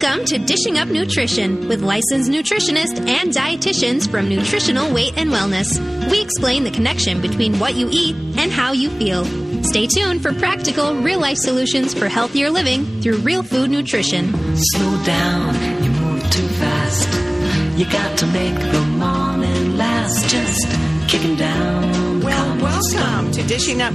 Welcome to Dishing Up Nutrition with licensed nutritionists and dietitians from Nutritional Weight and Wellness. We explain the connection between what you eat and how you feel. Stay tuned for practical, real life solutions for healthier living through real food nutrition. Slow down, you move too fast. You got to make the morning last. Just kicking down. Well, welcome to Dishing Up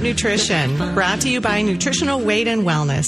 Nutrition, brought to you by Nutritional Weight and Wellness.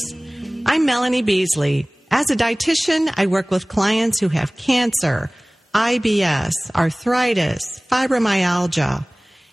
I'm Melanie Beasley. As a dietitian, I work with clients who have cancer, IBS, arthritis, fibromyalgia,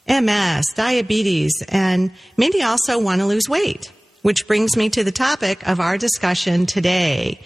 MS, diabetes, and many also want to lose weight, which brings me to the topic of our discussion today.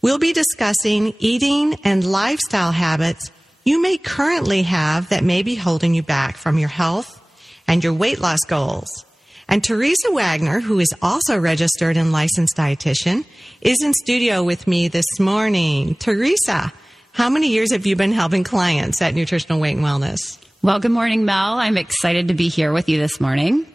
We'll be discussing eating and lifestyle habits you may currently have that may be holding you back from your health and your weight loss goals. And Teresa Wagner, who is also registered and licensed dietitian, is in studio with me this morning. Teresa, how many years have you been helping clients at Nutritional Weight and Wellness? Well, good morning, Mel. I'm excited to be here with you this morning.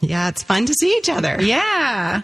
Yeah, it's fun to see each other. Yeah.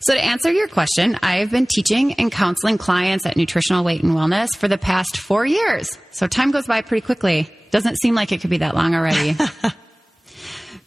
So, to answer your question, I've been teaching and counseling clients at Nutritional Weight and Wellness for the past four years. So, time goes by pretty quickly. Doesn't seem like it could be that long already.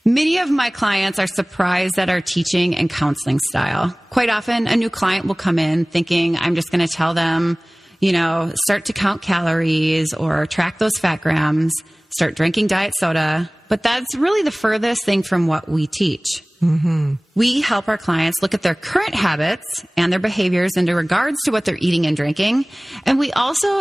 Many of my clients are surprised at our teaching and counseling style. Quite often, a new client will come in thinking, I'm just going to tell them, you know, start to count calories or track those fat grams, start drinking diet soda. But that's really the furthest thing from what we teach. Mm-hmm. We help our clients look at their current habits and their behaviors in regards to what they're eating and drinking. And we also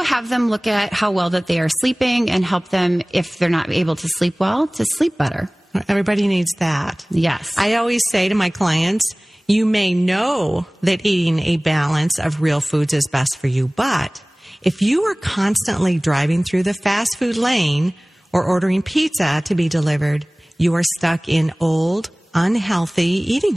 have them look at how well that they are sleeping and help them, if they're not able to sleep well, to sleep better. Everybody needs that. Yes. I always say to my clients, you may know that eating a balance of real foods is best for you, but if you are constantly driving through the fast food lane or ordering pizza to be delivered, you are stuck in old, unhealthy eating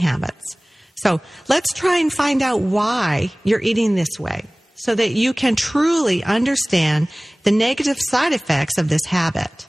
habits. So let's try and find out why you're eating this way so that you can truly understand the negative side effects of this habit.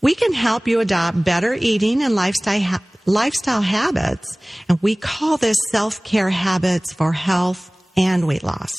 We can help you adopt better eating and lifestyle, ha- lifestyle habits, and we call this self care habits for health and weight loss.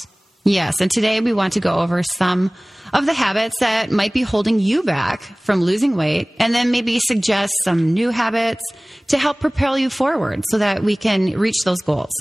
Yes, and today we want to go over some of the habits that might be holding you back from losing weight, and then maybe suggest some new habits to help propel you forward so that we can reach those goals.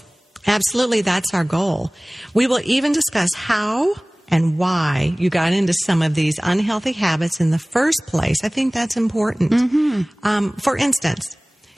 Absolutely, that's our goal. We will even discuss how and why you got into some of these unhealthy habits in the first place. I think that's important. Mm-hmm. Um, for instance,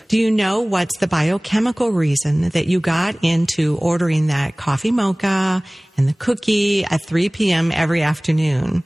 do you know what's the biochemical reason that you got into ordering that coffee mocha and the cookie at 3 p.m. every afternoon?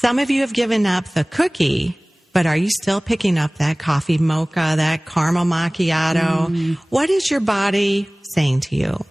Some of you have given up the cookie, but are you still picking up that coffee mocha, that caramel macchiato? Mm. What is your body saying to you?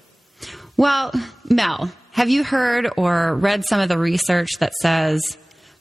Well, Mel, have you heard or read some of the research that says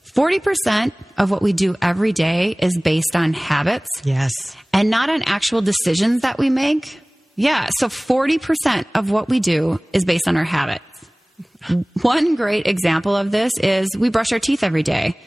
40% of what we do every day is based on habits? Yes. And not on actual decisions that we make? Yeah. So 40% of what we do is based on our habits. One great example of this is we brush our teeth every day.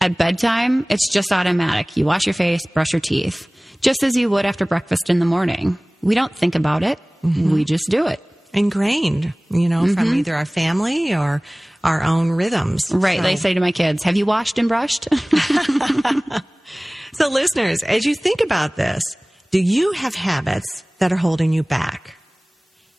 At bedtime, it's just automatic. You wash your face, brush your teeth, just as you would after breakfast in the morning. We don't think about it. Mm-hmm. We just do it ingrained, you know, mm-hmm. from either our family or our own rhythms. Right. So. They say to my kids, have you washed and brushed? so listeners, as you think about this, do you have habits that are holding you back?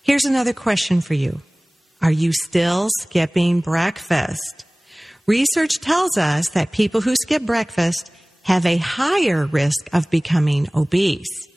Here's another question for you. Are you still skipping breakfast? Research tells us that people who skip breakfast have a higher risk of becoming obese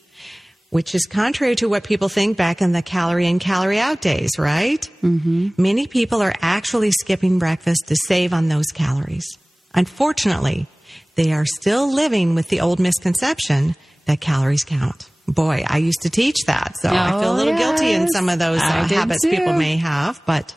which is contrary to what people think back in the calorie in, calorie out days, right? Mm-hmm. Many people are actually skipping breakfast to save on those calories. Unfortunately, they are still living with the old misconception that calories count. Boy, I used to teach that, so oh, I feel a little yes. guilty in some of those uh, habits too. people may have. But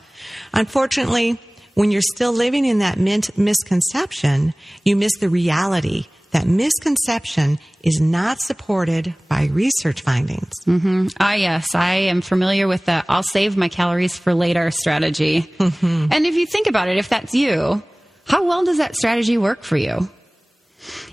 unfortunately, when you're still living in that misconception, you miss the reality that misconception is not supported by research findings. Mm-hmm. Ah, yes, I am familiar with the I'll save my calories for later strategy. Mm-hmm. And if you think about it, if that's you, how well does that strategy work for you?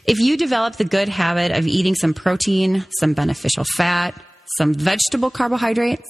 If you develop the good habit of eating some protein, some beneficial fat, some vegetable carbohydrates,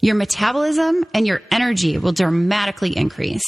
your metabolism and your energy will dramatically increase.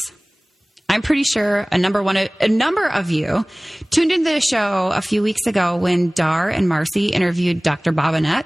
I'm pretty sure a number one, a number of you tuned into the show a few weeks ago when Dar and Marcie interviewed Dr. Bobinet.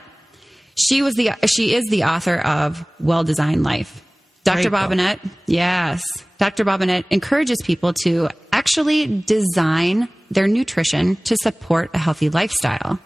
She was the she is the author of Well Designed Life. Dr. Great book. Bobinet, yes, Dr. Bobinet encourages people to actually design their nutrition to support a healthy lifestyle.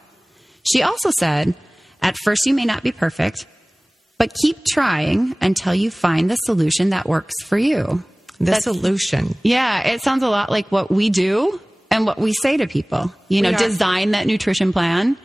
She also said, at first you may not be perfect, but keep trying until you find the solution that works for you. The solution. Yeah, it sounds a lot like what we do and what we say to people. You know, design that nutrition plan,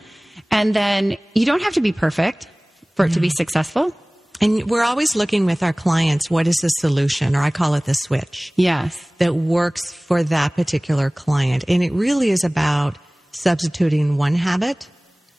and then you don't have to be perfect for it to be successful. And we're always looking with our clients, what is the solution? Or I call it the switch Yes. that works for that particular client. And it really is about substituting one habit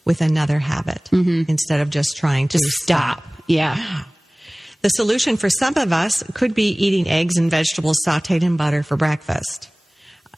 with another habit mm-hmm. instead of just trying to Stop. Yeah. The solution for some of us could be eating eggs and vegetables sauteed in butter for breakfast.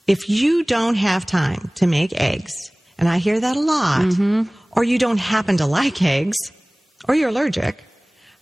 If you don't have time to make eggs, and I hear that a lot, mm-hmm. or you don't happen to like eggs, or you're allergic,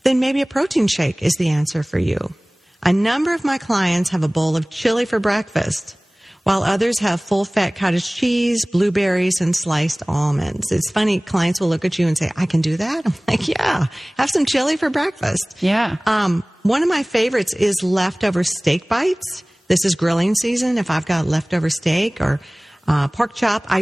then maybe a protein shake is the answer for you. A number of my clients have a bowl of chili for breakfast, while others have full fat cottage cheese, blueberries, and sliced almonds. It's funny, clients will look at you and say, I can do that? I'm like, yeah, have some chili for breakfast. Yeah. Um, one of my favorites is leftover steak bites. This is grilling season. If I've got leftover steak or uh, pork chop, I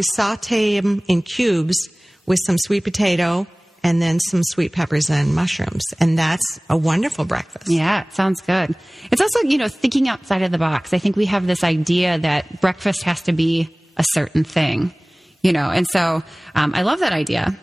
saute them in cubes with some sweet potato and then some sweet peppers and mushrooms. And that's a wonderful breakfast. Yeah, it sounds good. It's also, you know, thinking outside of the box. I think we have this idea that breakfast has to be a certain thing, you know, and so um, I love that idea.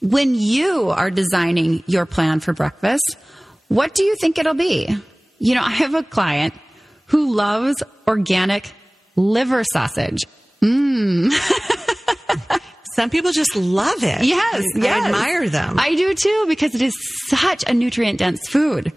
When you are designing your plan for breakfast, what do you think it'll be? You know, I have a client who loves organic liver sausage. Some people just love it. Yes, I yes. admire them. I do too because it is such a nutrient dense food.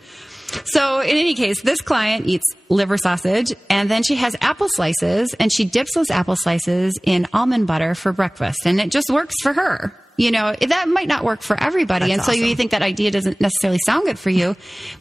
So, in any case, this client eats liver sausage and then she has apple slices and she dips those apple slices in almond butter for breakfast and it just works for her. You know, that might not work for everybody. That's and so you think that idea doesn't necessarily sound good for you.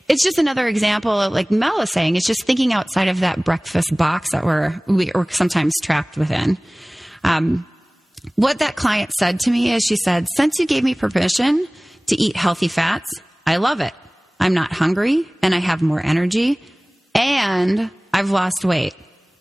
It's just another example of like Mel is saying, it's just thinking outside of that breakfast box that we're, we're sometimes trapped within. Um, what that client said to me is she said, Since you gave me permission to eat healthy fats, I love it. I'm not hungry and I have more energy and I've lost weight.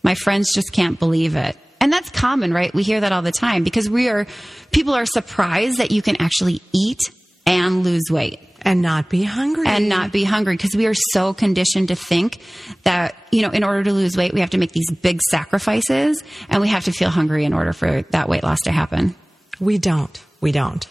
My friends just can't believe it. And that's common, right? We hear that all the time because we are, people are surprised that you can actually eat and lose weight and not be hungry. and not be hungry because we are so conditioned to think that you know in order to lose weight we have to make these big sacrifices and we have to feel hungry in order for that weight loss to happen We don't. We don't.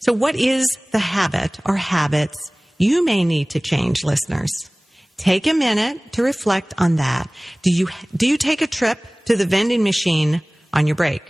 So, what is the habit or habits you may need to change, listeners? Take a minute to reflect on that. Do you, do you take a trip to the vending machine on your break?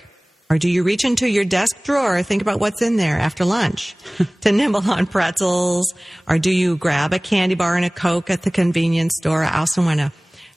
Or do you reach into your desk drawer, think about what's in there after lunch to nibble on pretzels? Or do you grab a candy bar and a Coke at the convenience store? I also want to,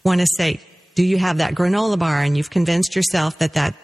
want to say, do you have that granola bar and you've convinced yourself that that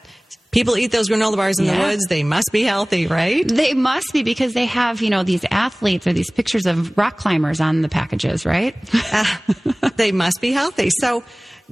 people eat those granola bars in the woods? They must be healthy, right? they must be because they have you know these athletes or these pictures of rock climbers on the packages right ah, they must be healthy. So,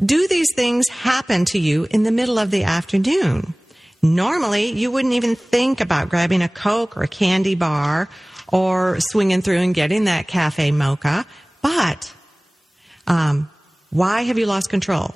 do these things happen to you in the middle of the afternoon? Normally, you wouldn't even think about grabbing a Coke or a candy bar or swinging through and getting that cafe mocha. But, um, why have you lost control?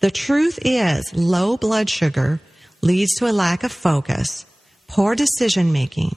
The truth is, low blood sugar leads to a lack of focus, poor decision making,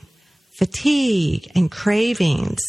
fatigue, and cravings.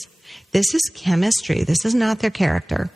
This is chemistry. This is not their character.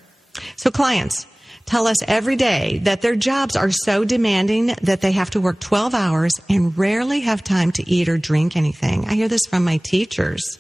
So clients tell us every day that their jobs are so demanding that they have to work 12 hours and rarely have time to eat or drink anything. I hear this from my teachers.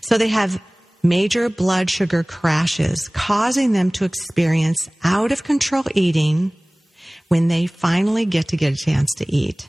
So they have major blood sugar crashes, causing them to experience out of control eating when they finally get to get a chance to eat.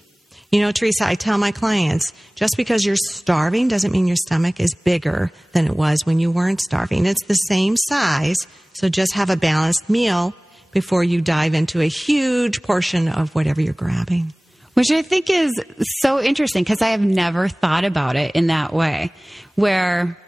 You know, Teresa, I tell my clients just because you're starving doesn't mean your stomach is bigger than it was when you weren't starving. It's the same size, so just have a balanced meal before you dive into a huge portion of whatever you're grabbing. Which I think is so interesting because I have never thought about it in that way. Where,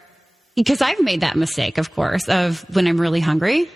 because I've made that mistake, of course, of when I'm really hungry,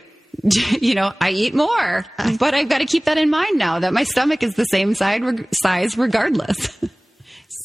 you know, I eat more, but I've got to keep that in mind now that my stomach is the same side, size regardless.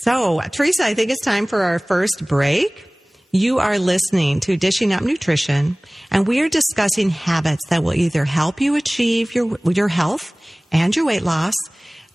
So, Teresa, I think it's time for our first break. You are listening to Dishing Up Nutrition, and we are discussing habits that will either help you achieve your, your health and your weight loss,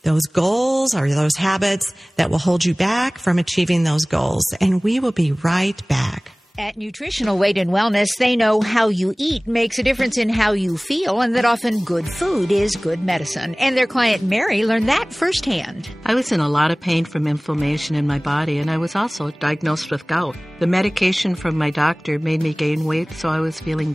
those goals or those habits that will hold you back from achieving those goals. And we will be right back. At Nutritional Weight and Wellness, they know how you eat makes a difference in how you feel, and that often good food is good medicine. And their client Mary learned that firsthand. I was in a lot of pain from inflammation in my body, and I was also diagnosed with gout. The medication from my doctor made me gain weight, so I was feeling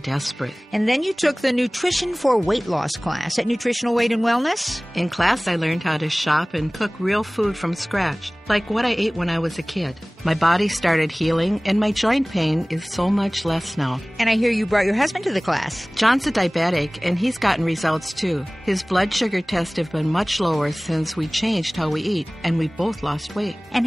desperate. And then you took the Nutrition for Weight Loss class at Nutritional Weight and Wellness? In class, I learned how to shop and cook real food from scratch, like what I ate when I was a kid. My body started healing, and my joint pain is so much less now. And I hear you brought your husband to the class. John's a diabetic, and he's gotten results too. His blood sugar tests have been much lower since we changed how we eat, and we both lost weight. And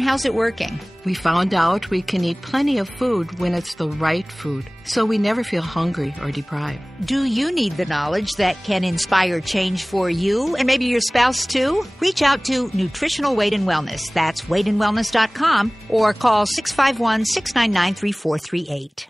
how's it working? We found out we can eat plenty of food when it's the right food, so we never feel hungry or deprived. Do you need the knowledge that can inspire change for you and maybe your spouse too? Reach out to Nutritional Weight and Wellness. That's weightandwellness.com or call 651 699 3438.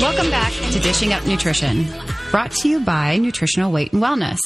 Welcome back to Dishing Up Nutrition, brought to you by Nutritional Weight and Wellness.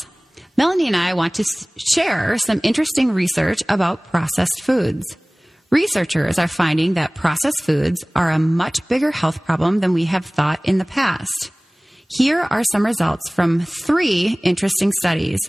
Melanie and I want to share some interesting research about processed foods. Researchers are finding that processed foods are a much bigger health problem than we have thought in the past. Here are some results from three interesting studies.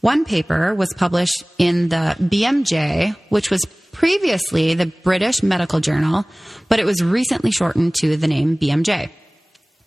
One paper was published in the BMJ, which was previously the British Medical Journal, but it was recently shortened to the name BMJ.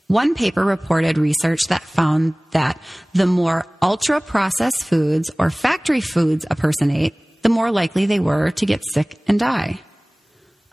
One paper reported research that found that the more ultra processed foods or factory foods a person ate, the more likely they were to get sick and die.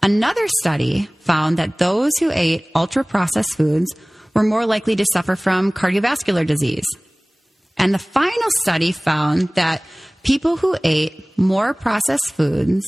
Another study found that those who ate ultra processed foods were more likely to suffer from cardiovascular disease. And the final study found that people who ate more processed foods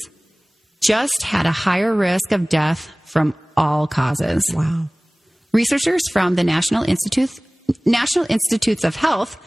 just had a higher risk of death from all causes. Wow. Researchers from the National Institute, National Institutes of Health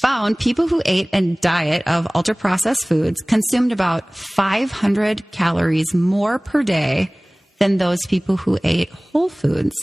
found people who ate a diet of ultra processed foods consumed about 500 calories more per day than those people who ate whole foods.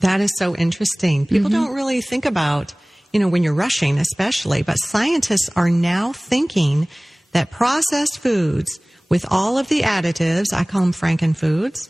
That is so interesting. People mm-hmm. don't really think about, you know, when you're rushing, especially, but scientists are now thinking that processed foods with all of the additives, I call them frankenfoods,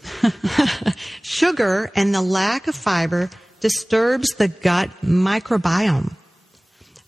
sugar, and the lack of fiber disturbs the gut microbiome.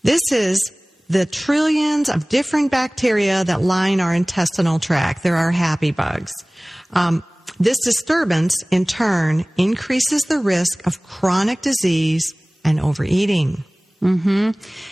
This is the trillions of different bacteria that line our intestinal tract. There are happy bugs. Um, this disturbance, in turn, increases the risk of chronic disease and overeating. Mm-hmm.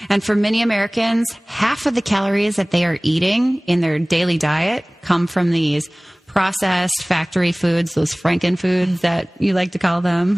And for many Americans, half of the calories that they are eating in their daily diet come from these processed factory foods, those Franken foods that you like to call them.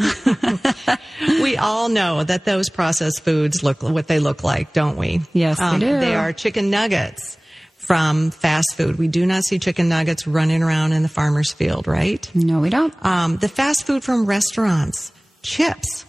we all know that those processed foods look what they look like, don't we? Yes, um, they do. They are chicken nuggets from fast food. We do not see chicken nuggets running around in the farmer's field, right? No, we don't. Um, the fast food from restaurants, chips,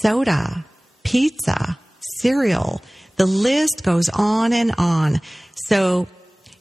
soda, pizza, cereal. The list goes on and on. So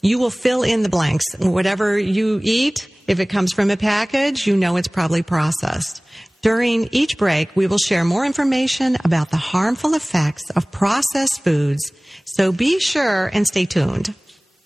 you will fill in the blanks. Whatever you eat, if it comes from a package, you know it's probably processed. During each break, we will share more information about the harmful effects of processed foods. So be sure and stay tuned.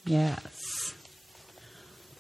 Yes.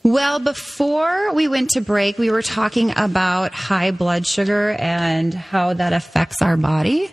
Well, before we went to break, we were talking about high blood sugar and how that affects our body.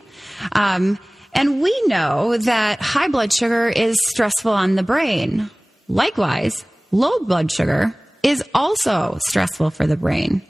Um, and we know that high blood sugar is stressful on the brain. Likewise, low blood sugar is also stressful for the brain.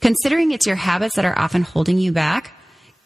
Considering it's your habits that are often holding you back,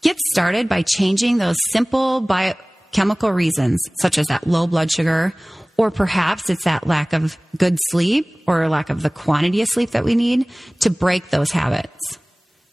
get started by changing those simple biochemical reasons, such as that low blood sugar, or perhaps it's that lack of good sleep or lack of the quantity of sleep that we need to break those habits.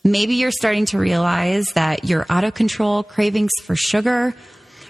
Maybe you're starting to realize that your out of control cravings for sugar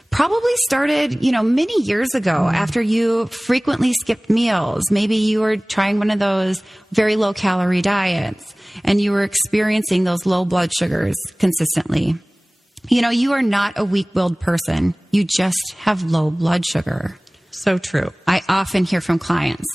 probably started, you know, many years ago mm. after you frequently skipped meals. Maybe you were trying one of those very low calorie diets and you were experiencing those low blood sugars consistently. You know, you are not a weak willed person. You You just have low blood sugar. So true. I often hear from clients.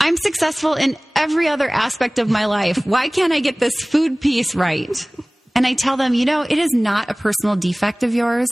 I'm successful in every other aspect of my life. Why can't I get this food piece right? And I tell them, you know, it is not a personal defect of yours.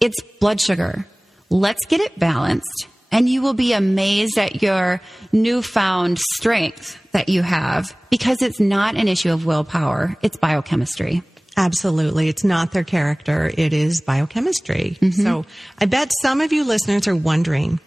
It's blood sugar. Let's get it balanced and you will be amazed at your newfound strength that you have because it's not an issue of willpower. It's biochemistry. Absolutely. It's not their character. It is biochemistry. Mm-hmm. So I bet some of you listeners are wondering,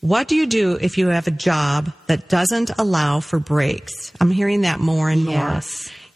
what do you do if you have a job that doesn't allow for breaks? I'm hearing that more and more.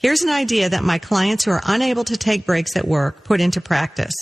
Here's an idea that my clients who are unable to take breaks at work put into practice.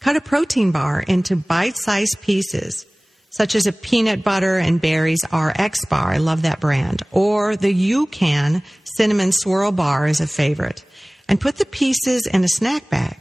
Cut a protein bar into bite-sized pieces, such as a peanut butter and berries RX bar. I love that brand. Or the You Can cinnamon swirl bar is a favorite. And put the pieces in a snack bag.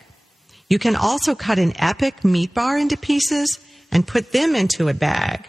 You can also cut an epic meat bar into pieces and put them into a bag.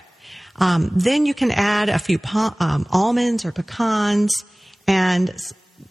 Um, then you can add a few um, almonds or pecans, and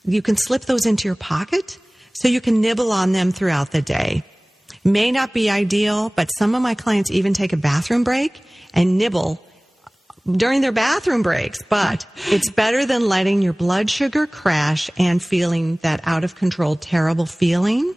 you can slip those into your pocket so you can nibble on them throughout the day. May not be ideal, but some of my clients even take a bathroom break and nibble during their bathroom breaks, but it's better than letting your blood sugar crash and feeling that out of control, terrible feeling.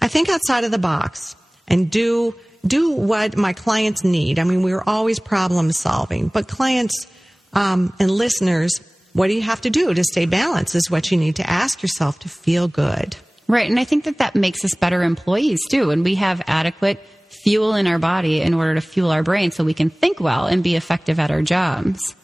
I think outside of the box and do do what my clients need. I mean, we're always problem solving, but clients um, and listeners, what do you have to do to stay balanced? Is what you need to ask yourself to feel good. Right. And I think that that makes us better employees too. And we have adequate fuel in our body in order to fuel our brain so we can think well and be effective at our jobs.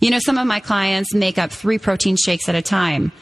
You know, some of my clients make up three protein shakes at a time.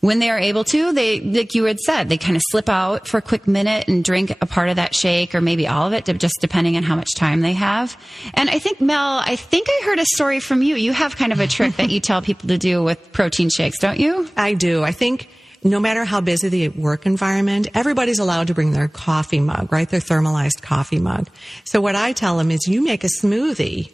When they are able to, they, like you had said, they kind of slip out for a quick minute and drink a part of that shake or maybe all of it, just depending on how much time they have. And I think, Mel, I think I heard a story from you. You have kind of a trick that you tell people to do with protein shakes, don't you? I do. I think no matter how busy the work environment, everybody's allowed to bring their coffee mug, right? Their thermalized coffee mug. So what I tell them is you make a smoothie,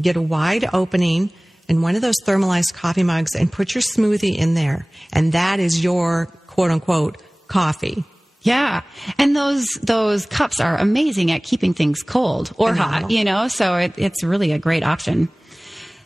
get a wide opening in one of those thermalized coffee mugs and put your smoothie in there. And that is your quote unquote coffee. Yeah. And those, those cups are amazing at keeping things cold or hot, you know, so it, it's really a great option.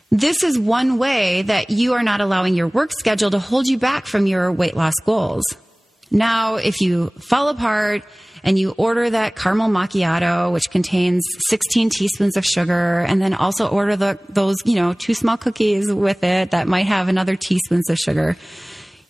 This is one way that you are not allowing your work schedule to hold you back from your weight loss goals. Now, if you fall apart and you order that caramel macchiato, which contains 16 teaspoons of sugar, and then also order the, those, you know, two small cookies with it that might have another teaspoons of sugar,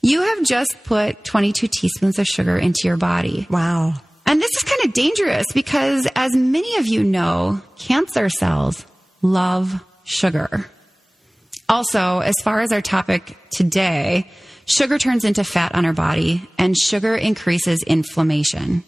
you have just put 22 teaspoons of sugar into your body. Wow. And this is kind of dangerous because, as many of you know, cancer cells love sugar. Also, as far as our topic today, sugar turns into fat on our body and sugar increases inflammation.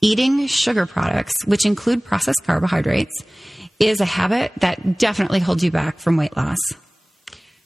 Eating sugar products, which include processed carbohydrates, is a habit that definitely holds you back from weight loss.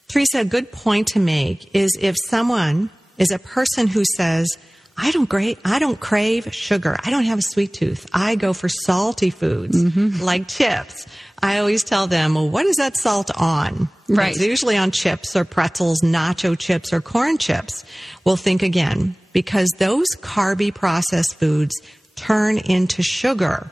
Teresa, a good point to make is if someone is a person who says, I don't crave, I don't crave sugar. I don't have a sweet tooth. I go for salty foods mm-hmm. like chips. I always tell them, well, what is that salt on? Right. It's usually on chips or pretzels, nacho chips or corn chips. Well, think again because those carby processed foods turn into sugar.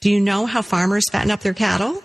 Do you know how farmers fatten up their cattle?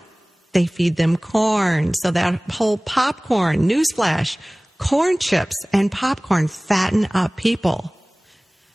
They feed them corn. So that whole popcorn, newsflash, corn chips and popcorn fatten up people.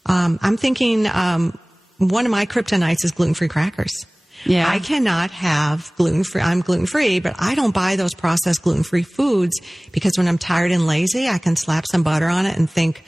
Um, I'm thinking um, one of my kryptonites is gluten free crackers. Yeah. I cannot have gluten free. I'm gluten free, but I don't buy those processed gluten free foods because when I'm tired and lazy, I can slap some butter on it and think,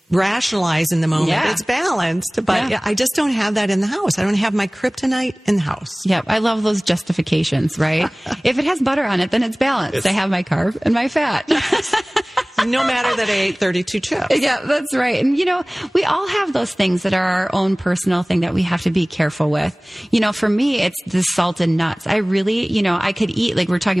rationalize in the moment. Yeah. It's balanced, but Yeah. I just don't have that in the house. I don't have my kryptonite in the house. Yep, I love those justifications, right? if it has butter on it, then it's balanced. I have my carb and my fat. no matter that I ate 32 chips. yeah, that's right. And you know, we all have those things that are our own personal thing that we have to be careful with. You know, for me, it's the salt and nuts. I really, you know, I could eat, like we're talking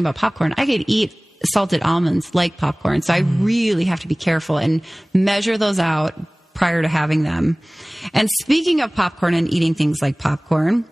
about popcorn, I could eat salted almonds like popcorn. So I mm. really have to be careful and measure those out prior to having them. And speaking of popcorn and eating things like popcorn,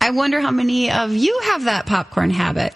I wonder how many of you have that popcorn habit.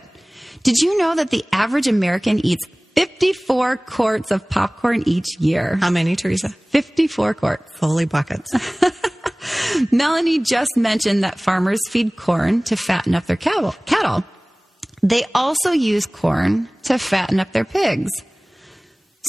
Did you know that the average American eats 54 quarts of popcorn each year? How many, Teresa? 54 quarts. Fully buckets. Melanie just mentioned that farmers feed corn to fatten up their cattle. cattle. They also use corn to fatten up their pigs.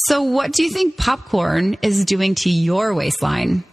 So, what do you think popcorn is doing to your waistline?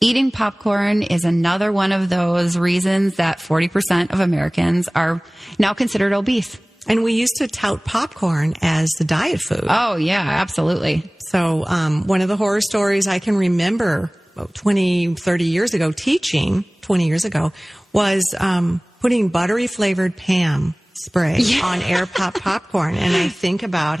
Eating popcorn is another one of those reasons that 40% of Americans are now considered obese. And we used to tout popcorn as the diet food. Oh, yeah, absolutely. So, um, one of the horror stories I can remember about 20, 30 years ago, teaching 20 years ago, was um, putting buttery flavored Pam spray Yeah. on air pop popcorn. And I think about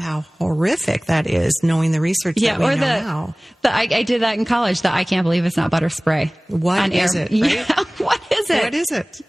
how horrific that is, knowing the research Yeah, that we or know the, now. the I, I did that in college. that I can't believe it's not butter spray. What is air. it, right? Yeah, what is it? What is it?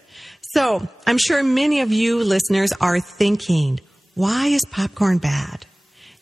So I'm sure many of you listeners are thinking, why is popcorn bad?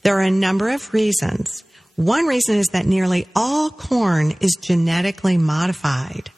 There are a number of reasons. One reason is that nearly all corn is genetically modified.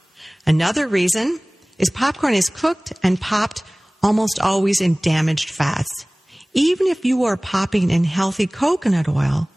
Another reason is popcorn is cooked and popped almost always in damaged fats. Even if you are popping in healthy coconut oil,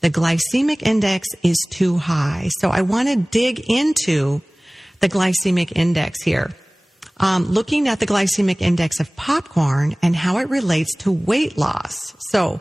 the glycemic index is too high. So I want to dig into the glycemic index here. Um, looking at the glycemic index of popcorn and how it relates to weight loss. So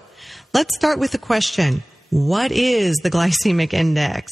let's start with the question What is the glycemic index?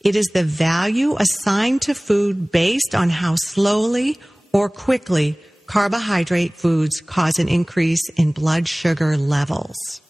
It is the value assigned to food based on how slowly or quickly carbohydrate foods cause an increase in blood sugar levels.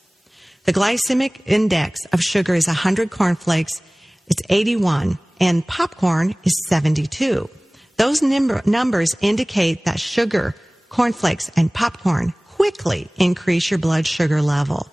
The glycemic index of sugar is 100 cornflakes, it's 81, and popcorn is 72. Those number, numbers indicate that sugar, cornflakes, and popcorn quickly increase your blood sugar level.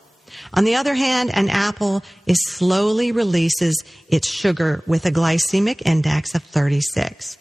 On the other hand, an apple is slowly releases its sugar with a glycemic index of 36.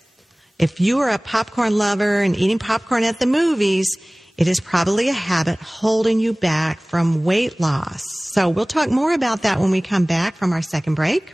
If you are a popcorn lover and eating popcorn at the movies, it is probably a habit holding you back from weight loss. So we'll talk more about that when we come back from our second break.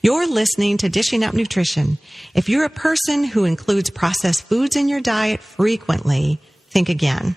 You're listening to Dishing Up Nutrition. If you're a person who includes processed foods in your diet frequently, think again.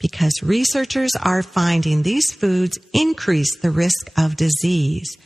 Because researchers are finding these foods increase the risk of disease.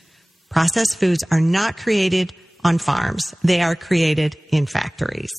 Processed foods are not created on farms. They are created in factories.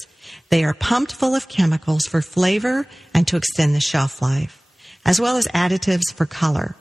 They are pumped full of chemicals for flavor and to extend the shelf life, as well as additives for color.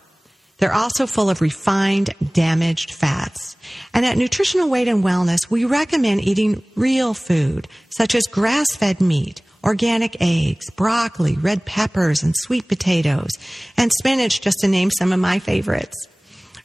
They're also full of refined, damaged fats. And at Nutritional Weight and Wellness, we recommend eating real food, such as grass-fed meat, organic eggs, broccoli, red peppers, and sweet potatoes, and spinach, just to name some of my favorites.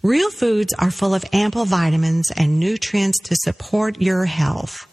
Real foods are full of ample vitamins and nutrients to support your health.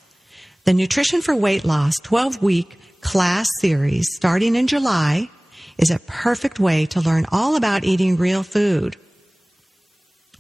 The Nutrition for Weight Loss 12 week class series starting in July is a perfect way to learn all about eating real food.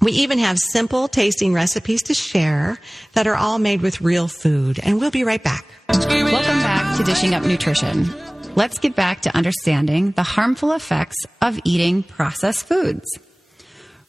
We even have simple tasting recipes to share that are all made with real food, and we'll be right back. Welcome back to Dishing Up Nutrition. Let's get back to understanding the harmful effects of eating processed foods.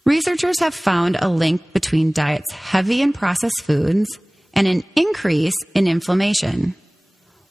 Researchers have found a link between diets heavy in processed foods and an increase in inflammation.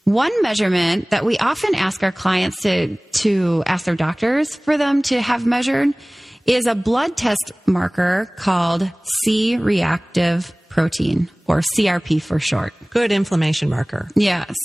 One measurement that we often ask our clients to, to ask their doctors for them to have measured is a blood test marker called C reactive protein, or CRP for short. Good inflammation marker. Yes.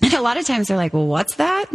And a lot of times they're like, well, what's that?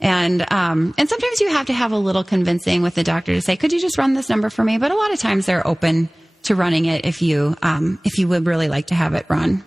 And um, and sometimes you have to have a little convincing with the doctor to say, could you just run this number for me? But a lot of times they're open to running it if you um, if you would really like to have it run.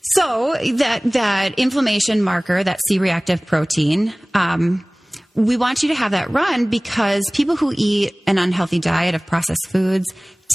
So that that inflammation marker, that C-reactive protein, um, we want you to have that run because people who eat an unhealthy diet of processed foods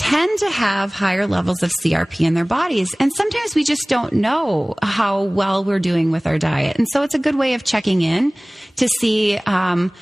tend to have higher levels of CRP in their bodies. And sometimes we just don't know how well we're doing with our diet. And so it's a good way of checking in to see um,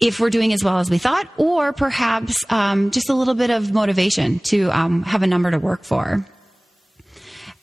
if we're doing as well as we thought, or perhaps um, just a little bit of motivation to um, have a number to work for.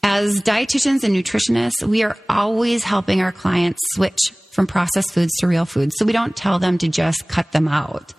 As dietitians and nutritionists, we are always helping our clients switch from processed foods to real foods. So we don't tell them to just cut them out.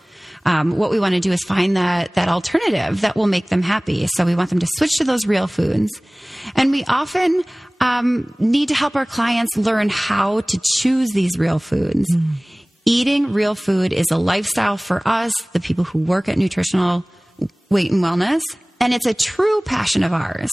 Um, what we want to do is find that that alternative that will make them happy. So we want them to switch to those real foods, and we often um, need to help our clients learn how to choose these real foods. Eating real food is a lifestyle for us, the people who work at nutritional weight and wellness, and it's a true passion of ours.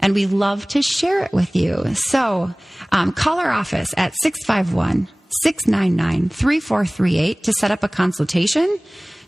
and we love to share it with you. So um, call our office at 651 699 3438 to set up a consultation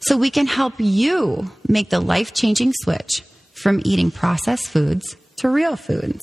so we can help you make the life changing switch from eating processed foods to real foods.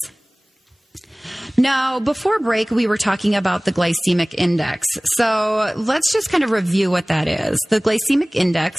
Now, before break, we were talking about the glycemic index. So let's just kind of review what that is. The glycemic index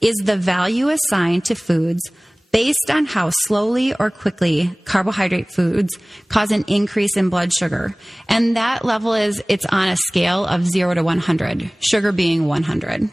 is the value assigned to foods based on how slowly or quickly carbohydrate foods cause an increase in blood sugar. And that level is, it's on a scale of zero to 100, sugar being 100.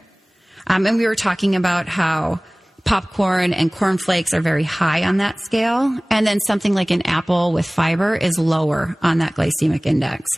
Um, and we were talking about how popcorn and cornflakes are very high on that scale. And then something like an apple with fiber is lower on that glycemic index.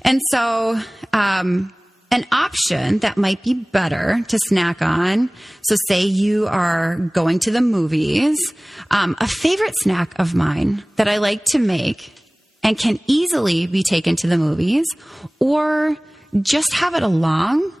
And so, um, an option that might be better to snack on. So, say you are going to the movies. Um, a favorite snack of mine that I like to make and can easily be taken to the movies, or just have it along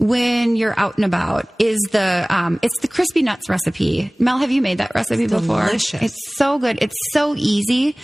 when you're out and about is the um, it's the crispy nuts recipe. Mel, have you made that recipe It's before? delicious. It's so good. It's so easy.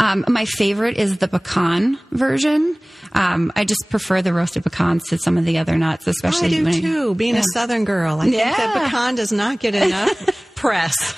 Um, my favorite is the pecan version. Um, I just prefer the roasted pecans to some of the other nuts, especially I do when too. Being Yeah. a Southern girl, I think that pecan does not get enough press.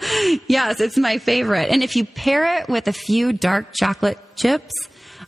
Yes, it's my favorite. And if you pair it with a few dark chocolate chips,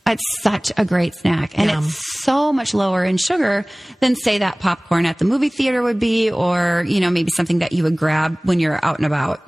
it's such a great snack. And Yum. it's so much lower in sugar than say that popcorn at the movie theater would be or, you know, maybe something that you would grab when you're out and about.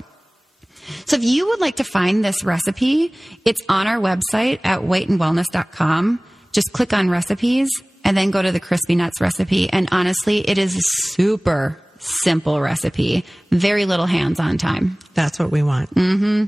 So if you would like to find this recipe, it's on our website at weightandwellness.com. Just click on recipes and then go to the crispy nuts recipe. And honestly, it is a super simple recipe. Very little hands-on time. That's what we want. Mm-hmm.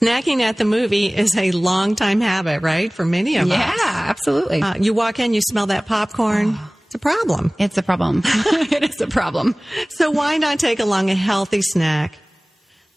Snacking at the movie is a long time habit, right? For many of Yeah, us. Yeah, absolutely. Uh, you walk in, you smell that popcorn. It's a problem. It's a problem. it is a problem. So why not take along a healthy snack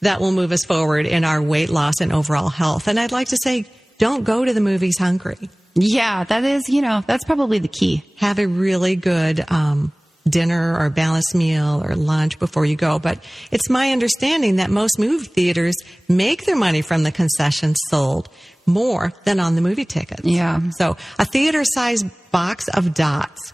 that will move us forward in our weight loss and overall health? And I'd like to say, don't go to the movies hungry. Yeah, that is, you know, that's probably the key. Have a really good um, dinner or balanced meal or lunch before you go. But it's my understanding that most movie theaters make their money from the concessions sold more than on the movie tickets. Yeah. So a theater sized box of dots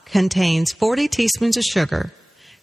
contains 40 teaspoons of sugar.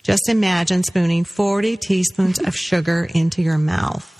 Just imagine spooning 40 teaspoons of sugar into your mouth.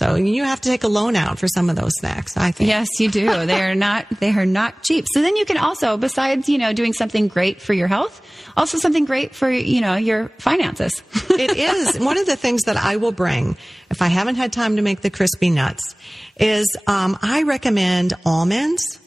So you have to take a loan out for some of those snacks, I think. Yes, you do. They are not they are not cheap. So then you can also besides, you know, doing something great for your health, also something great for, you know, your finances. it is one of the things that I will bring if I haven't had time to make the crispy nuts. Is um, I recommend almonds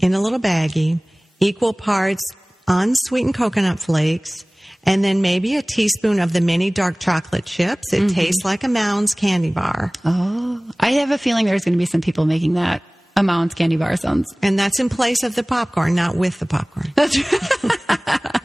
in a little baggie, equal parts unsweetened coconut flakes, and then maybe a teaspoon of the mini dark chocolate chips. It tastes like a Mounds candy bar, oh, I have a feeling there's going to be some people making that a Mounds candy bar sounds. and that's in place of the popcorn, not with the popcorn. That's right.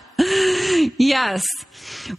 Yes.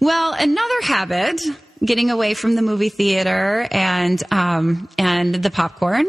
Well, another habit, getting away from the movie theater and um, and the popcorn.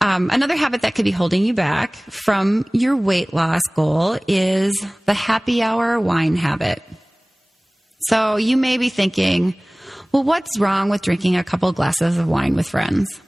Um, another habit that could be holding you back from your weight loss goal is the happy hour wine habit. So you may be thinking, well, what's wrong with drinking a couple glasses of wine with friends?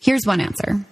Here's one answer.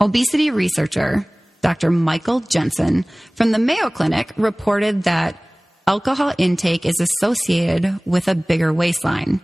Obesity researcher Dr. Michael Jensen from the Mayo Clinic reported that alcohol intake is associated with a bigger waistline.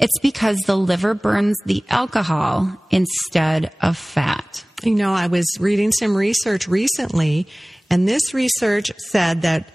It's because the liver burns the alcohol instead of fat. You know, I was reading some research recently, and this research said that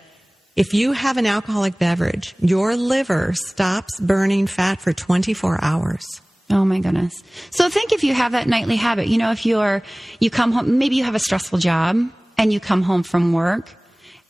if you have an alcoholic beverage, your liver stops burning fat for 24 hours. Oh my goodness. So think if you have that nightly habit, you know, if you're, you come home, maybe you have a stressful job and you come home from work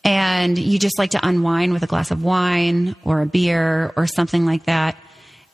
and you just like to unwind with a glass of wine or a beer or something like that.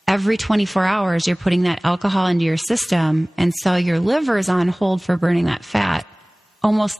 Every 24 hours, you're putting that alcohol into your system. And so your liver is on hold for burning that fat almost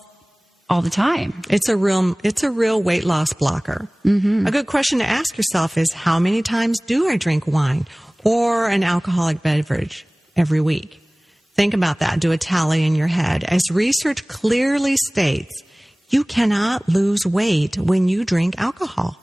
all the time. It's a real, it's a real weight loss blocker. Mm-hmm. A good question to ask yourself is how many times do I drink wine or an alcoholic beverage every week? Think about that. Do a tally in your head. As research clearly states, you cannot lose weight when you drink alcohol.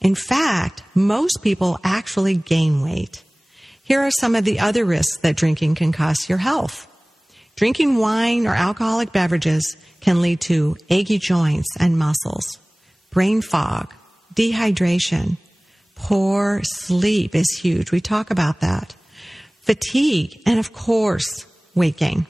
In fact, most people actually gain weight. Here are some of the other risks that drinking can cost your health. Drinking wine or alcoholic beverages can lead to achy joints and muscles, brain fog, dehydration, poor sleep is huge. We talk about that. Fatigue, and of course, weight gain.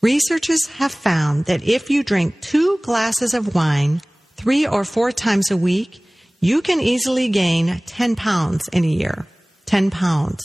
Researchers have found that if you drink two glasses of wine three or four times a week, you can easily gain 10 pounds in a year. 10 pounds.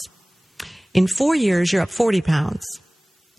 In four years, you're up 40 pounds.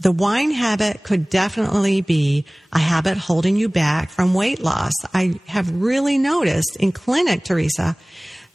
The wine habit could definitely be a habit holding you back from weight loss. I have really noticed in clinic, Teresa,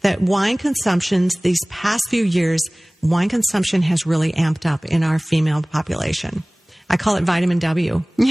that wine consumptions these past few years, wine consumption has really amped up in our female population. I call it vitamin W. they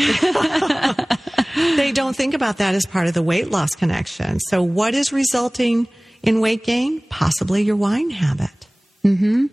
don't think about that as part of the weight loss connection. So what is resulting in weight gain? Possibly your wine habit. Mm-hmm.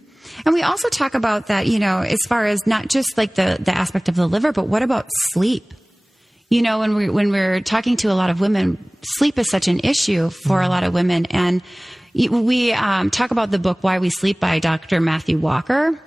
And we also talk about that, you know, as far as not just like the, the aspect of the liver, but what about sleep? You know, when we when we're talking to a lot of women, sleep is such an issue for a lot of women, and we um, talk about the book "Why We Sleep" by Dr. Matthew Walker,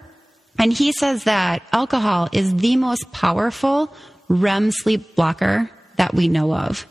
and he says that alcohol is the most powerful REM sleep blocker that we know of.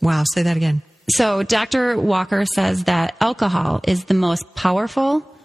Wow, say that again. So, Dr. Walker says that alcohol is the most powerful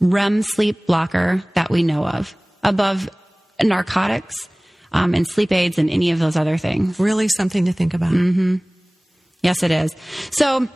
REM sleep blocker that we know of, above narcotics um, and sleep aids and any of those other things. Really something to think about. Mm-hmm. Yes, it is. So,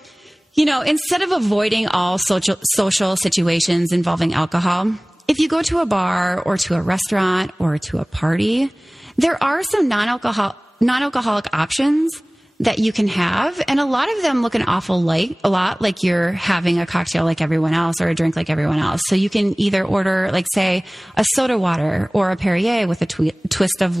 you know, instead of avoiding all social, social situations involving alcohol, if you go to a bar or to a restaurant or to a party, there are some non-alcohol, non-alcoholic options that you can have. And a lot of them look an awful like a lot like you're having a cocktail like everyone else or a drink like everyone else. So you can either order, like say, a soda water or a Perrier with a twi- twist of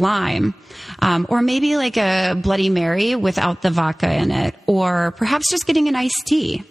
lime, um, or maybe like a Bloody Mary without the vodka in it, or perhaps just getting an iced tea.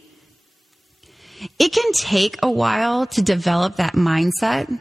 It can take a while to develop that mindset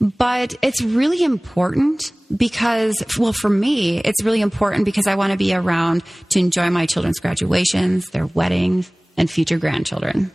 but it's really important because, well, for me, it's really important because I want to be around to enjoy my children's graduations, their weddings, and future grandchildren.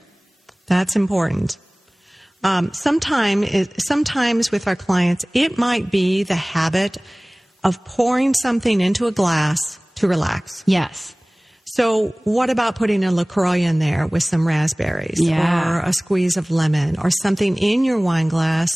That's important. Um, sometime, sometimes with our clients, it might be the habit of pouring something into a glass to relax. Yes. So, what about putting a LaCroix in there with some raspberries yeah. or a squeeze of lemon or something in your wine glass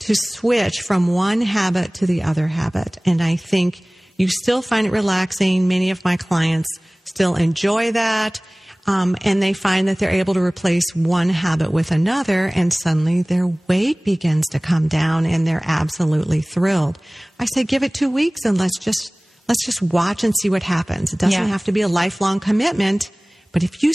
to switch from one habit to the other habit. And I think you still find it relaxing. Many of my clients still enjoy that. Um, and they find that they're able to replace one habit with another, and suddenly their weight begins to come down, and they're absolutely thrilled. I say, give it two weeks, and let's just let's just watch and see what happens. It doesn't Yeah. have to be a lifelong commitment, but if you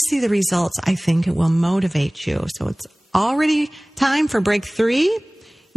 see the results, I think it will motivate you. So it's already time for break three.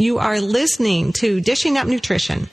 You are listening to Dishing Up Nutrition.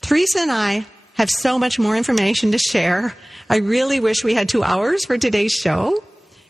Teresa and I have so much more information to share. I really wish we had two hours for today's show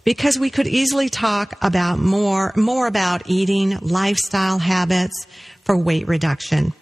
because we could easily talk about more, more about eating, lifestyle habits for weight reduction.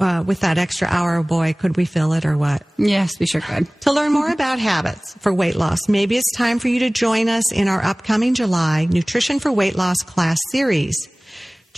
Uh, with that extra hour, boy, could we fill it or what? Yes, we sure could. To learn more about habits for weight loss, maybe it's time for you to join us in our upcoming July Nutrition for Weight Loss class series.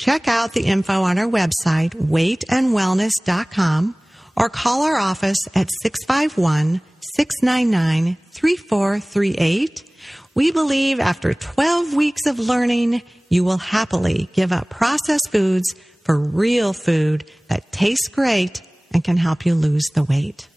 Check out the info on our website, weightandwellness.com, or call our office at 651 699 3438. We believe after 12 weeks of learning, you will happily give up processed foods for real food that tastes great and can help you lose the weight.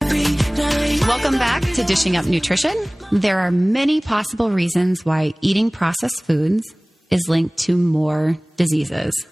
Welcome back to Dishing Up Nutrition. There are many possible reasons why eating processed foods is linked to more diseases.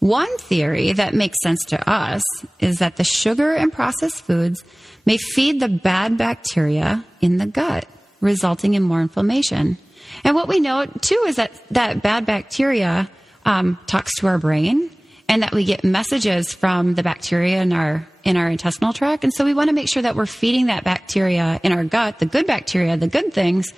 One theory that makes sense to us is that the sugar in processed foods may feed the bad bacteria in the gut, resulting in more inflammation. And what we know too is that that bad bacteria um, talks to our brain, and that we get messages from the bacteria in our in our intestinal tract. And so we want to make sure that we're feeding that bacteria in our gut, the good bacteria, the good things,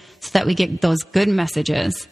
so that we get those good messages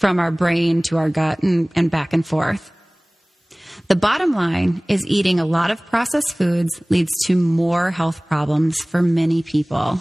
from our brain to our gut and, and back and forth. The bottom line is eating a lot of processed foods leads to more health problems for many people.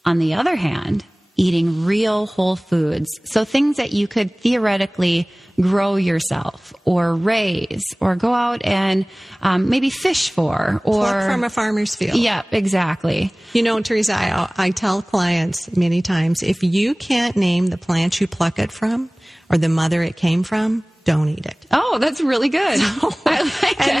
On the other hand, eating real whole foods. So things that you could theoretically grow yourself or raise or go out and um, maybe fish for or Pluck from a farmer's field. yeah, exactly. You know, Teresa, I, I tell clients many times if you can't name the plant you pluck it from or the mother it came from, don't eat it. Oh, that's really good. I like and it.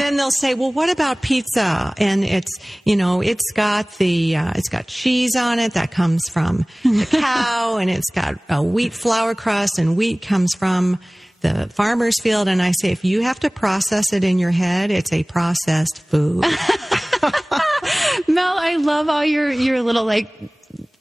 then they'll say, "Well, what about pizza?" And it's you know, it's got the uh, it's got cheese on it that comes from the cow, and it's got a wheat flour crust, and wheat comes from the farmer's field. And I say, if you have to process it in your head, it's a processed food. Mel, I love all your your little like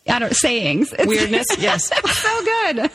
I don't sayings. Weirdness, yes. so good.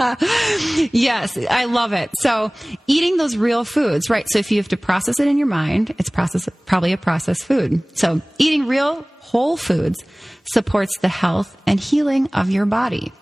yes, I love it. So eating those real foods, right? So if you have to process it in your mind, it's process probably a processed food. So eating real whole foods supports the health and healing of your body.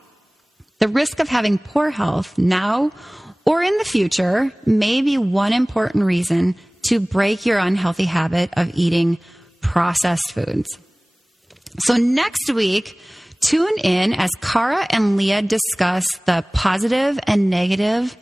The risk of having poor health now or in the future may be one important reason to break your unhealthy habit of eating processed foods. So next week, tune in as Kara and Leah discuss the positive and negative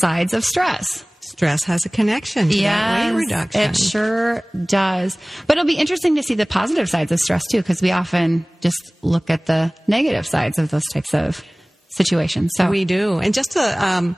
sides of stress. Stress has a connection to that weight reduction. It sure does. But it'll be interesting to see the positive sides of stress too, because we often just look at the negative sides of those types of situations. So We do. And just to, um,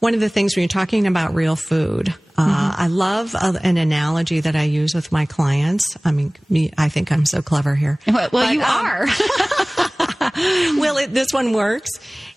one of the things when you're talking about real food, uh, Mm-hmm. I love uh, an analogy that I use with my clients. I mean, me, I think I'm so clever here. well, But, you um, are. well, it, this one works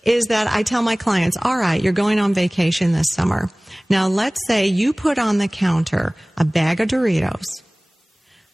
is that I tell my clients, all right, you're going on vacation this summer. Now, let's say you put on the counter a bag of Doritos,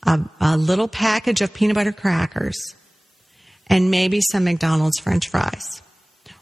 a, a little package of peanut butter crackers, and maybe some McDonald's french fries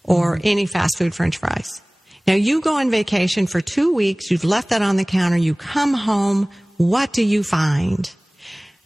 or any fast food french fries. Now, you go on vacation for two weeks, you've left that on the counter, you come home, what do you find?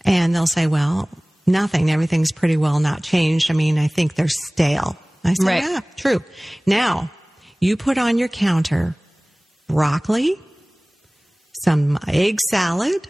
And they'll say, well, nothing. Everything's pretty well not changed. I mean, I think they're stale. I say, Right. yeah, true. Now, you put on your counter broccoli, some egg salad,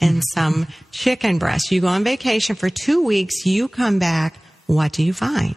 and mm-hmm. some chicken breast. You go on vacation for two weeks, you come back, what do you find?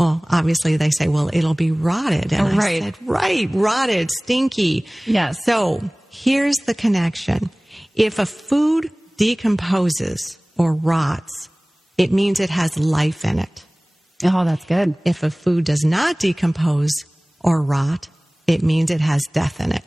Well, obviously they say, well, it'll be rotted. And I Right. said, right, rotted, stinky. Yes. So here's the connection. If a food decomposes or rots, it means it has life in it. oh, that's good. If a food does not decompose or rot, it means it has death in it.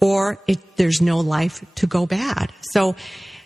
Or it, there's no life to go bad. So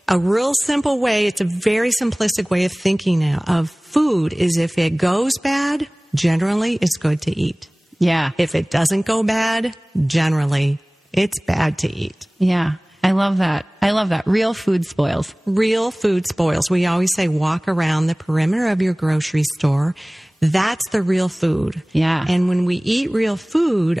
a real simple way, it's a very simplistic way of thinking now of food is if it goes bad, generally it's good to eat. Yeah. If it doesn't go bad, generally it's bad to eat. Yeah. I love that. I love that. Real food spoils. Real food spoils. We always say walk around the perimeter of your grocery store. That's the real food. Yeah. And when we eat real food,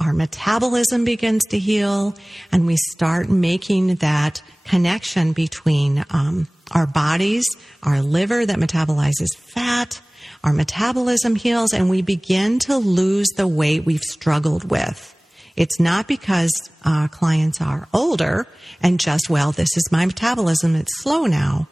our metabolism begins to heal and we start making that connection between um, our bodies, our liver that metabolizes fat, our metabolism heals, and we begin to lose the weight we've struggled with. It's not because uh, clients are older and just, well, this is my metabolism, it's slow now.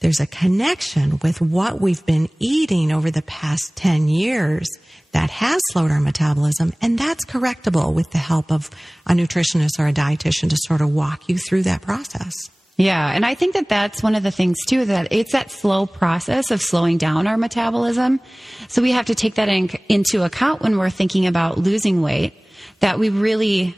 There's a connection with what we've been eating over the past 10 years that has slowed our metabolism, and that's correctable with the help of a nutritionist or a dietitian to sort of walk you through that process. Yeah, and I think that that's one of the things too that it's that slow process of slowing down our metabolism. So we have to take that in, into account when we're thinking about losing weight. That we really,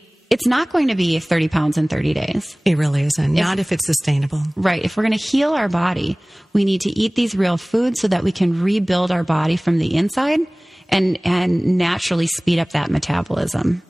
it's not going to be 30 pounds in 30 days. It really isn't. Not if it's sustainable. Right. If we're going to heal our body, we need to eat these real foods so that we can rebuild our body from the inside and, and naturally speed up that metabolism.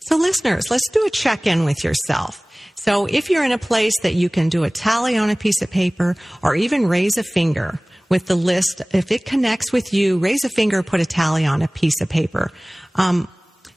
So, listeners, let's do a check in with yourself. So, if you're in a place that you can do a tally on a piece of paper or even raise a finger with the list, if it connects with you, raise a finger, put a tally on a piece of paper. Um,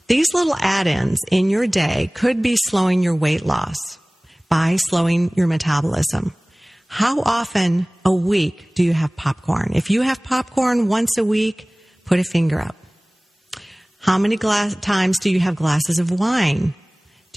these little add ins in your day could be slowing your weight loss by slowing your metabolism. How often a week do you have popcorn? If you have popcorn once a week, put a finger up. How many glass, times do you have glasses of wine?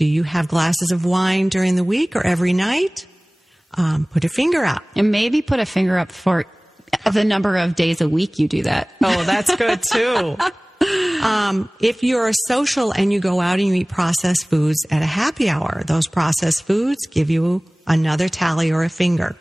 Do you have glasses of wine during the week or every night? Um, put a finger up. And maybe put a finger up for The number of days a week you do that. Oh, that's good too. Um, if you're a social and you go out and you eat processed foods at a happy hour, those processed foods give you another tally or a finger.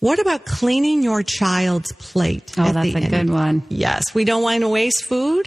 What about cleaning your child's plate? Oh, at that's the a end? good one. Yes, we don't want to waste food,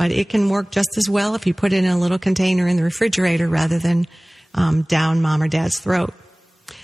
but it can work just as well if you put it in a little container in the refrigerator rather than um, down mom or dad's throat.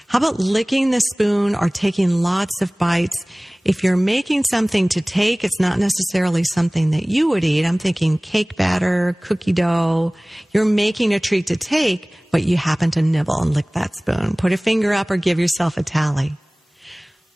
How about licking the spoon or taking lots of bites? If you're making something to take, it's not necessarily something that you would eat. I'm thinking cake batter, cookie dough. You're making a treat to take, but you happen to nibble and lick that spoon. Put a finger up or give yourself a tally.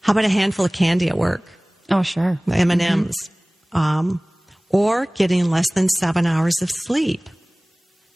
How about a handful of candy at work? Oh, sure. M and M's, um, or getting less than seven hours of sleep.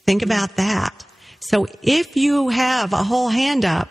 Think about that. So if you have a whole hand up,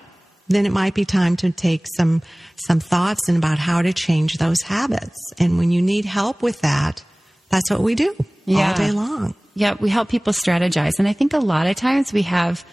then it might be time to take some some thoughts and about how to change those habits. And when you need help with that, that's what we do Yeah. all day long. Yeah, we help people strategize. And I think a lot of times we have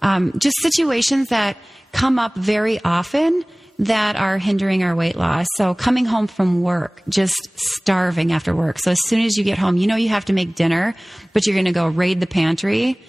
um, just situations that come up very often that are hindering our weight loss. So coming home from work, just starving after work. So as soon as you get home, you know you have to make dinner, but you're going to go raid the pantry.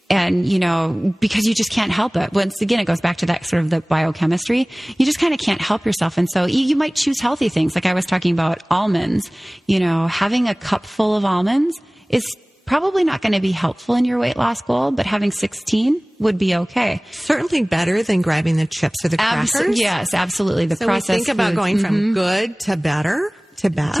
And, you know, because you just can't help it. Once again, it goes back to that sort of the biochemistry. You just kind of can't help yourself. And so you, you might choose healthy things. Like I was talking about almonds, you know, having a cup full of almonds is probably not going to be helpful in your weight loss goal, but having 16 would be okay. Certainly better than grabbing the chips or the Abs- crackers. yes, absolutely. The process. So we process think about going from mm-hmm. good to better to best.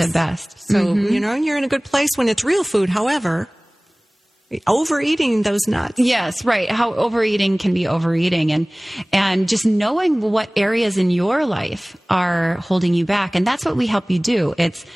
To best. So, mm-hmm. you know, you're in a good place when it's real food. However, overeating those nuts. Yes, right. How overeating can be overeating and and just knowing what areas in your life are holding you back. And that's what we help you do. It's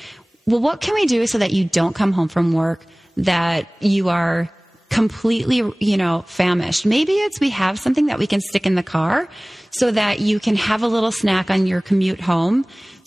well, what can we do so that you don't come home from work that you are completely, you know, famished. Maybe it's we have something that we can stick in the car so that you can have a little snack on your commute home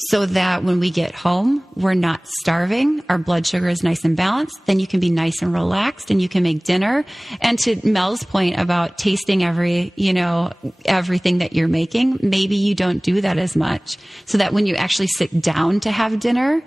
so that when we get home, we're not starving. Our blood sugar is nice and balanced. Then you can be nice and relaxed and you can make dinner. And to Mel's point about tasting every, you know, everything that you're making, maybe you don't do that as much so that when you actually sit down to have dinner,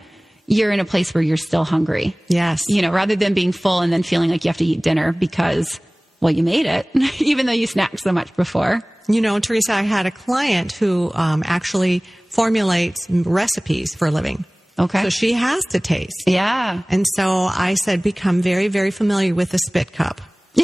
you're in a place where you're still hungry. Yes. You know, rather than being full and then feeling like you have to eat dinner because, well, you made it, even though you snacked so much before. You know, Teresa, I had a client who um, actually formulates recipes for a living. Okay. So she has to taste. Yeah. And so I said, become very, very familiar with the spit cup.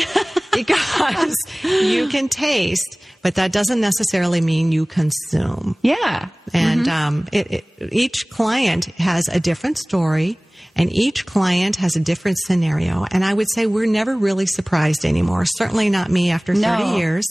because you can taste, but that doesn't necessarily mean you consume. Yeah. And um, it, it, each client has a different story, and each client has a different scenario. And I would say we're never really surprised anymore. Certainly not me after 30 No. years.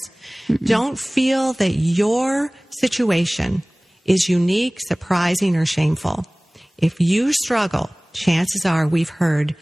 Don't feel that your situation is unique, surprising, or shameful. If you struggle, chances are we've heard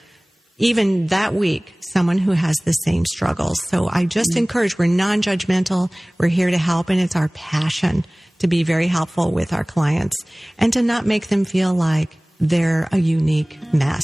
even that week someone who has the same struggles. So I just mm-hmm. encourage we're non-judgmental. We're here to help and it's our passion to be very helpful with our clients and to not make them feel like they're a unique mess.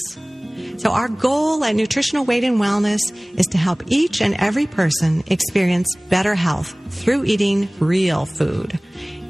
So our goal at Nutritional Weight and Wellness is to help each and every person experience better health through eating real food.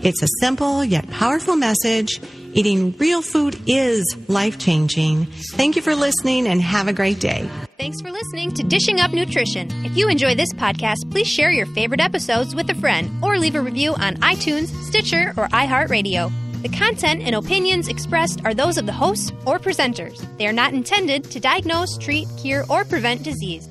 It's a simple yet powerful message. Eating real food is life changing. Thank you for listening and have a great day. Thanks for listening to Dishing Up Nutrition. If you enjoy this podcast, please share your favorite episodes with a friend or leave a review on iTunes, Stitcher, or iHeartRadio. The content and opinions expressed are those of the hosts or presenters. They are not intended to diagnose, treat, cure, or prevent disease.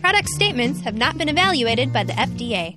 Product statements have not been evaluated by the FDA.